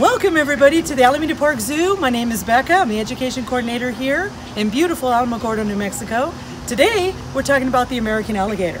Welcome everybody to the Alameda Park Zoo. My name is Becca. I'm the education coordinator here in beautiful Alamogordo, New Mexico. Today we're talking about the American alligator.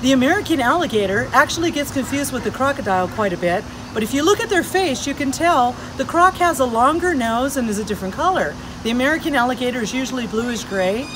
The American alligator actually gets confused with the crocodile quite a bit, but if you look at their face, you can tell the croc has a longer nose and is a different color. The American alligator is usually bluish gray,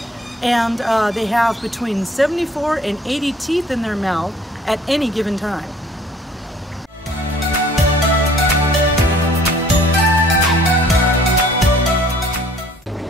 and uh, they have between 74 and 80 teeth in their mouth at any given time.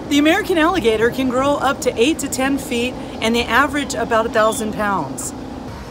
The American alligator can grow up to 8 to 10 feet and they average about a thousand pounds.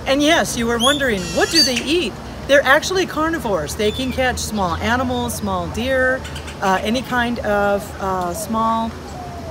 And yes, you were wondering, what do they eat? They're actually carnivores. They can catch small animals, small deer, uh, any kind of uh, small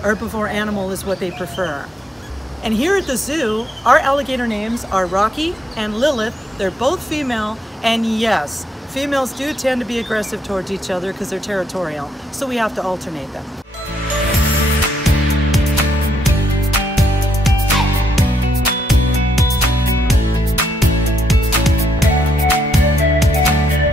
herbivore animal is what they prefer. And here at the zoo, our alligator names are Rocky and Lilith. They're both female, and yes, females do tend to be aggressive towards each other because they're territorial, so we have to alternate them.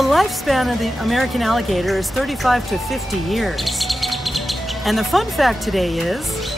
The lifespan of the American alligator is 35 to 50 years. And the fun fact today is,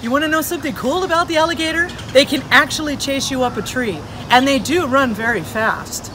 you wanna know something cool about the alligator? They can actually chase you up a tree, and they do run very fast.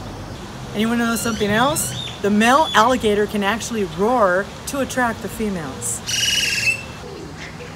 And you wanna know something else? The male alligator can actually roar to attract the females.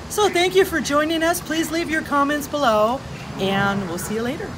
So thank you for joining us. Please leave your comments below, and we'll see you later.